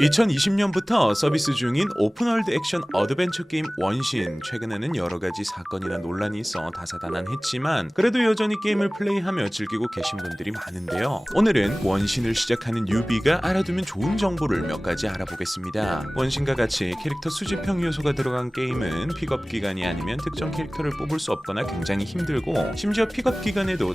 2020년부터 서비스 중인 오픈월드 액션 어드벤처 게임 원신 최근에는 여러 가지 사건이나 논란이 있어 다사다난했지만 그래도 여전히 게임을 플레이하며 즐기고 계신 분들이 많은데요. 오늘은 원신을 시작하는 뉴비가 알아두면 좋은 정보를 몇 가지 알아보겠습니다. 원신과 같이 캐릭터 수집형 요소가 들어간 게임은 픽업 기간이 아니면 특정 캐릭터를 뽑을 수 없거나 굉장히 힘들고 심지어 픽업 기간에도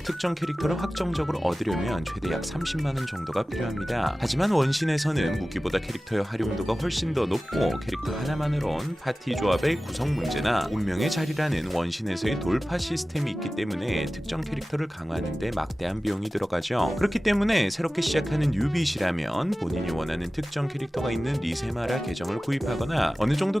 특정 캐릭터를 확정적으로 얻으려면 최대 약 30만 원 정도가 필요합니다. 하지만 원신에서는 무기보다 캐릭터의 활용도가 훨씬 더 높고 캐릭터 하나만으론 파티 조합의 구성 문제나 운명의 자리라는 원신에서의 돌파 시스템이 있기 때문에 특정 캐릭터를 강화하는데 막대한 비용이 들어가죠. 그렇기 때문에 새롭게 시작하는 뉴빗이라면 본인이 원하는 특정 캐릭터가 있는 리세마라 계정을 구입하거나 어느 정도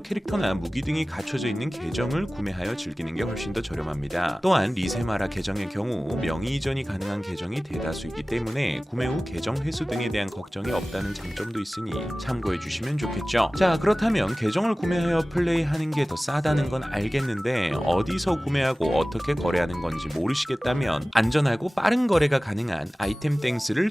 캐릭터나 무기 등이 갖춰져 있는 계정을 구매하여 즐기는 게 훨씬 더 저렴합니다. 또한 리세마라 계정의 경우 명의 이전이 가능한 계정이 대다수이기 때문에 구매 후 계정 회수 등에 대한 걱정이 없다는 장점도 있으니 참고해 주시면 좋겠죠. 자, 그렇다면 계정을 구매하여 플레이하는 게 더 싸다는 건 알겠는데 어디서 구매하고 어떻게 거래하는 건지 모르시겠다면 안전하고 빠른 거래가 가능한 아이템 땡스를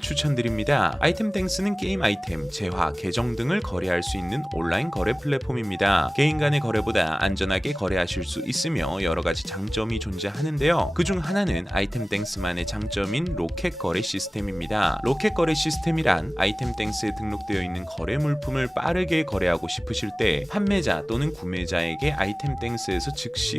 추천드립니다. 아이템 땡스는 게임 아이템, 재화, 계정 등을 거래할 수 있는 온라인 거래 플랫폼입니다. 개인 간의 거래보다 안전하게 거래하실 수 있으며 여러 가지 장점이 존재하는데요. 그중 하나는 아이템 땡스만의 장점인 로켓 거래 시스템입니다. 로켓 거래 시스템이란 아이템 땡스에 등록되어 있는 거래 물품을 빠르게 거래하고 싶으실 때 판매자 또는 구매자에게 아이템 땡스에서 즉시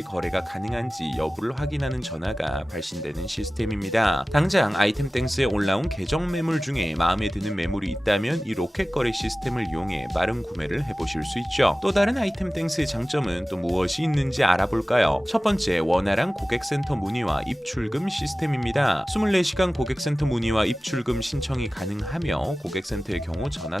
거래가 가능한지 여부를 확인하는 전화가 발신되는 시스템입니다. 당장 아이템 땡스에 올라온 계정 매물 중에 마음에 드는 매물이 있다면 이 로켓 거래 시스템을 이용해 빠른 구매를 해보실 수 있죠. 또 다른 아이템 땡스의 장점은 또 무엇이 있는지 알아볼까요? 첫 번째 원활한 고객센터 문의와 입출금 시스템입니다. 24시간 고객센터 문의와 입출금 신청이 가능하며 고객센터의 경우 전화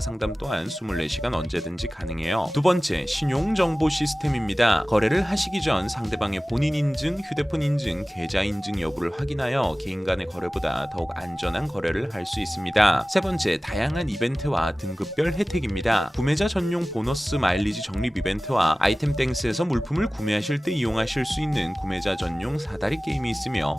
상담 또한 24시간 언제든지 가능해요. 두 번째, 신용 정보 시스템입니다. 거래를 하시기 전 상대방의 본인 인증, 휴대폰 인증, 계좌 인증 여부를 확인하여 개인 간의 거래보다 더욱 안전한 거래를 할 수 있습니다. 세 번째, 다양한 이벤트와 등급별 혜택입니다. 구매자 전용 보너스 마일리지 적립 이벤트와 아이템 땡스에서 물품을 구매하실 때 이용하실 수 있는 구매자 전용 사다리 게임이 있으며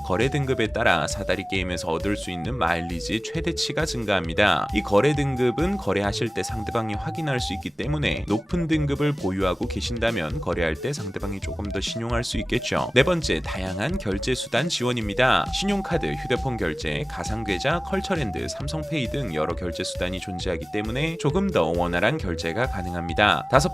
거래 등급에 따라 사다리 게임에서 얻을 수 있는 마일리지 최대치가 증가합니다. 이 거래 등급은 거래하실 때 상대방 이 확인할 수 있기 때문에 높은 등급을 보유하고 계신다면 거래할 때 상대방이 조금 더 신용할 수 있겠죠. 네 번째, 다양한 결제 수단 지원입니다. 신용카드, 휴대폰 결제, 가상계좌, 컬처랜드, 삼성페이 등 여러 결제 수단이 존재하기 때문에 조금 더 원활한 결제가 가능합니다. 다섯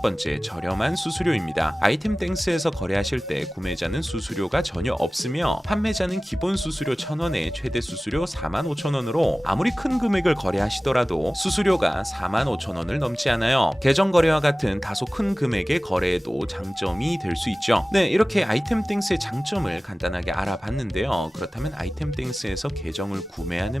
번째, 저렴한 수수료입니다. 아이템 땡스에서 거래하실 때 구매자는 수수료가 전혀 없으며 판매자는 기본 수수료 1,000원에 최대 수수료 45,000원으로 아무리 큰 금액을 거래하시더라도 수수료가 45,000원을 넘지 않아요. 계정 거래와 같은 다소 큰 금액의 거래에도 장점이 될 수 있죠. 네, 이렇게 아이템 땡스의 장점을 간단하게 알아봤는데요. 그렇다면 아이템 땡스에서 계정을 구매하는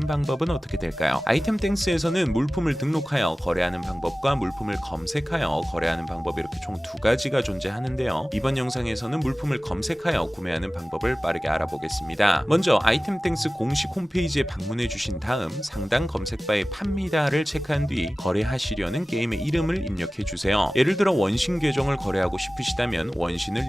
방법은 어떻게 될까요? 아이템 땡스에서는 물품을 등록하여 거래하는 방법과 물품을 검색하여 거래하는 방법 이렇게 총 두 가지가 존재하는데요. 이번 영상에서는 물품을 검색하여 구매하는 방법을 빠르게 알아보겠습니다. 먼저 아이템 땡스 공식 홈페이지에 방문해 주신 다음 상단 검색바에 팝니다를 체크한 뒤 거래하시려는 게임의 이름을 입력해 주세요. 예를 들어 원신 계정을 거래하고 싶으시다면 원신을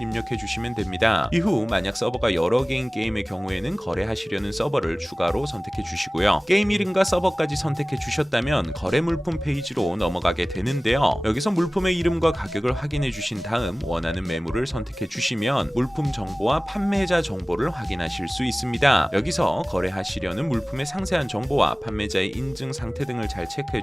입력해 주시면 됩니다. 이후 만약 서버가 여러 개인 게임의 경우에는 거래하시려는 서버를 추가로 선택해 주시고요. 게임 이름과 서버까지 선택해 주셨다면 거래 물품 페이지로 넘어가게 되는데요. 여기서 물품의 이름과 가격을 확인해 주신 다음 원하는 매물을 선택해 주시면 물품 정보와 판매자 정보를 확인하실 수 있습니다. 여기서 거래하시려는 물품의 상세한 정보와 판매자의 인증 상태 등을 잘 체크해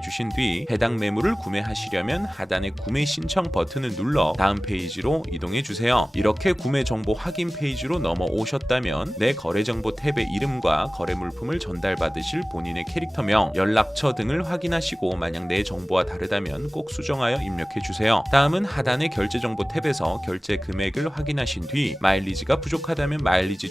주신 뒤 해당 매물을 구매 하시려면 하단의 구매 신청 버튼을 눌러 다음 페이지로 이동해 주세요. 이렇게 구매 정보 확인 페이지로 넘어오셨다면 내 거래 정보 탭의 이름과 거래 물품을 전달받으실 본인의 캐릭터명, 연락처 등을 확인하시고 만약 내 정보와 다르다면 꼭 수정하여 입력해 주세요. 다음은 하단의 결제 정보 탭에서 결제 금액을 확인하신 뒤 마일리지가 부족하다면 마일리지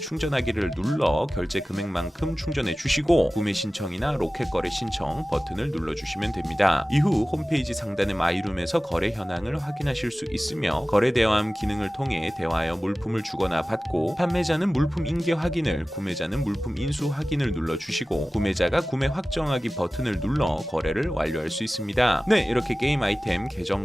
충전하기를 눌러 결제 금액만큼 충전해 주시고 구매 신청이나 로켓 거래 신청 버튼을 눌러 주시면 됩니다. 이후 홈페이지 상단의 마이룸에서 거래 현황을 확인하실 수 있으며 거래 대화함 기능을 통해 대화하여 물품을 주거나 받고 판매자는 물품 인계 확인을 구매자는 물품 인수 확인을 눌러 주시고 구매자가 구매 확정하기 버튼을 눌러 거래를 완료할 수 있습니다. 네, 이렇게 게임 아이템 계정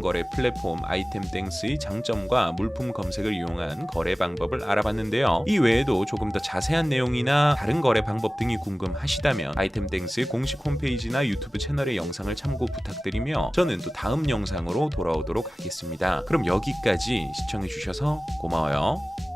거래 플랫폼 아이템 땡스의 장점과 물품 검색을 이용한 거래 방법을 알아봤는데요. 이 외에도 조금 더 자세한 내용이나 다른 거래 방법 등이 궁금하시다면 아이템 땡스의 공식 홈페이지나 유튜브 채널의 영상을 참고 부탁드리며 전 저는 또 다음 영상으로 돌아오도록 하겠습니다. 그럼 여기까지 시청해 주셔서 고마워요.